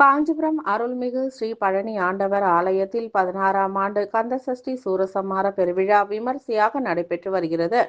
காஞ்சிபுரம் அருள்மிகு ஸ்ரீ பழனி ஆண்டவர் ஆலயத்தில் பதினாறாம் ஆண்டு கந்தசஷ்டி சூரசம்ஹார பெருவிழா விமரிசையாக நடைபெற்று வருகிறது.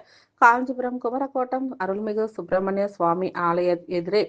காஞ்சிபுரம் குமரக்கோட்டம் அருள்மிகு சுப்பிரமணிய சுவாமி ஆலய எதிரே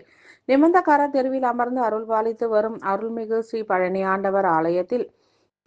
நிமந்தகார தெருவில் அமர்ந்து அருள்பாலித்து வரும் அருள்மிகு ஸ்ரீ பழனி ஆண்டவர் ஆலயத்தில்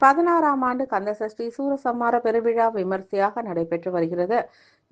பதினாறாம் ஆண்டு கந்தசஷ்டி சூரசம்ஹார பெருவிழா விமரிசையாக நடைபெற்று வருகிறது.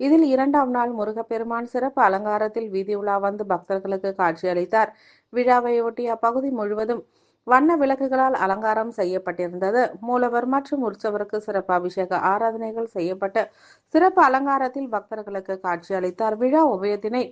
இதில் இரண்டாம் நாள் முருகப்பெருமான் சிறப்பு அலங்காரத்தில் வீதி உலா வந்து பக்தர்களுக்கு காட்சியளித்தார். விழாவையொட்டி அப்பகுதி முழுவதும் வண்ண விளக்குகளால் அலங்காரம் செய்யப்பட்டிருந்தது. மூலவர் மற்றும் உற்சவருக்கு சிறப்பு அபிஷேக ஆராதனைகள் செய்யப்பட்டு சிறப்பு அலங்காரத்தில் பக்தர்களுக்கு காட்சியளித்தார் விழா உபயத்தினை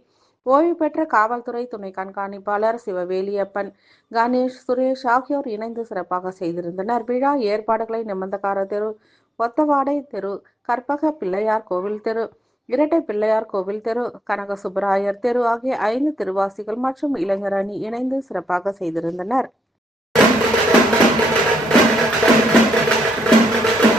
ஓய்வு பெற்ற காவல்துறை துணை கண்காணிப்பாளர் சிவவேலியப்பன் கணேஷ் சுரேஷ் ஆகியோர் இணைந்து சிறப்பாக செய்திருந்தனர். விழா ஏற்பாடுகளை நிமந்தக்கார தெரு ஒத்தவாடை தெரு கற்பக பிள்ளையார் கோவில் தெரு இரட்டை பிள்ளையார் கோவில் தெரு கனக சுப்பராயர் தெரு ஆகிய ஐந்து திருவாசிகள் மற்றும் இளைஞர் அணி இணைந்து சிறப்பாக செய்திருந்தனர்.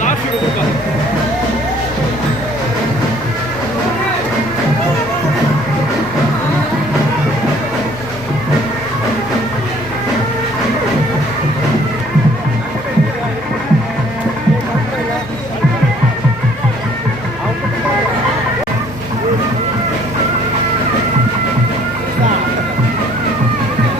லாஸ்ட் ஷீட் கொடுப்பாங்க.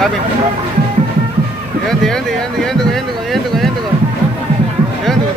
தம்பி ஏந்து ஏந்து ஏந்து ஏந்துக்கோ ஏந்துக்கோ ஏந்துக்கோ. ஏந்துக்கோ ஏந்துக்கோ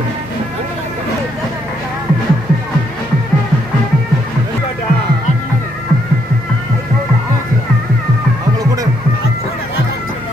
அவங்களுக்கு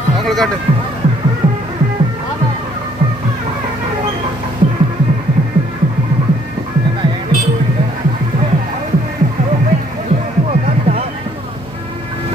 அவங்களுக்கு காட்டு.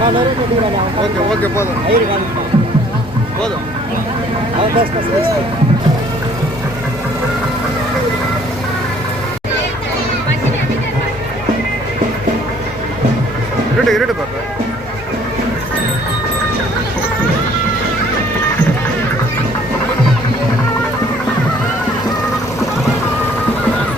நான் நிறைய கட்டிக்கிறேன் ஓகே ஓகே போதும். ஐயரு காமிப்பேன் போதும். அவன் பேச பேச இருட்டு இருட்டு பாப்பா